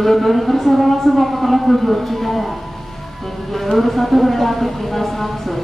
jalur bersama langsung mau ke tujuan Cikarang dan di jalur satu kereta aktivitas langsung.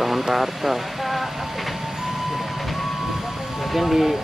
bangun Karta mungkin di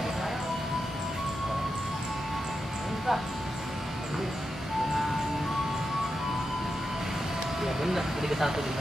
ya benda jadi ke satu di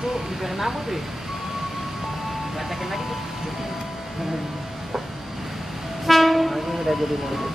tuh di tuh lagi tuh udah jadi mobil.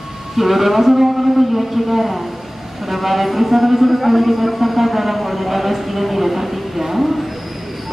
Masuk ke tujuan Penambahan periksa tersebut mengakibat dalam MS3 tidak tertinggal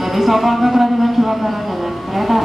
dari karena dengan kereta.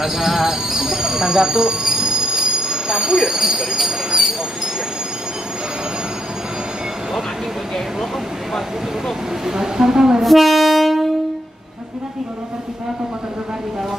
Tangga, tangga tuh ya? Oh, lo kok lo. Tidak tertinggal atau di dalam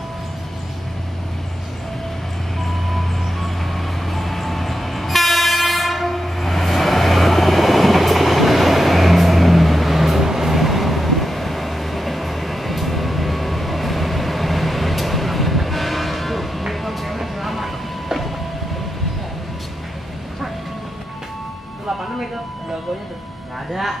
backup logonya tuh? Gak ada.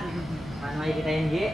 Mana aja kita NG. Ya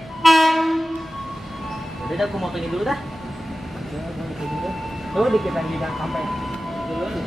udah dah, aku mau dulu dah. Tuh dikit lagi jangan sampai. Dulu.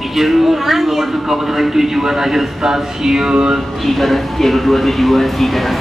Di jalur dua masuk kawasan tujuan akhir stasiun Cikarang, jalur dua tujuan Cikarang.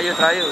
serayu serayu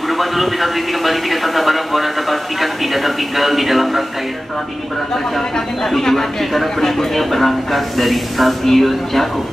berubah dulu bisa teliti kembali tiga serta barang bawaan pastikan tidak tertinggal di dalam rangkaian. Saat ini berangkat Cakung tujuan Cikarang berikutnya berangkat dari stasiun Cakung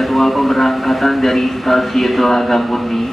jadwal pemberangkatan dari stasiun Telaga Murni,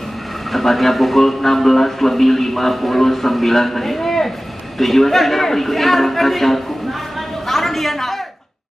tepatnya pukul 16 lebih 59 menit. Tujuan kita berikutnya berangkat Cakung.